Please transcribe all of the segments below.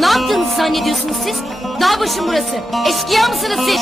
Ne yaptığınızı zannediyorsunuz siz? Dağ başım burası. Eşkıya mısınız siz?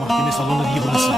Mahkeme salonu değil burası.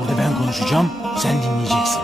Burada ben konuşacağım, sen dinleyeceksin.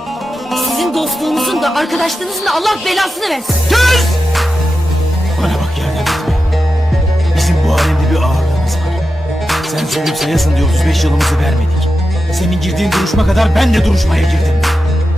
Sizin dostluğunuzun da arkadaşlığınızın da Allah belasını versin. Bana bak yerden gitme. Bizim bu alemde bir ağırlığımız var. Sen söyleyip sayasın diye 35 yılımızı vermedik. Senin girdiğin duruşma kadar ben de duruşmaya girdim.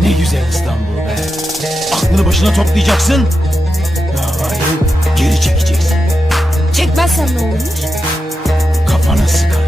Ne güzel İstanbul be. Aklını başına toplayacaksın. Çekmezsem ne olurmuş? Kafana sıkar.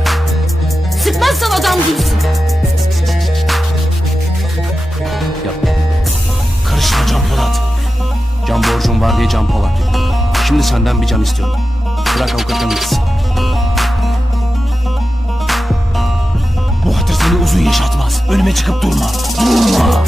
Sıkmazsan adam değilsin. Karışma Can Polat. Can borcum var diye can Polat. Şimdi senden bir can istiyorum. Bırak avukatın gitsin. Bu hatır seni uzun yaşatmaz. Önüme çıkıp durma. Durma.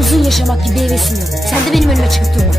Uzun yaşamak gibi hevesim yok. Sen de benim önüme çıkıp durma.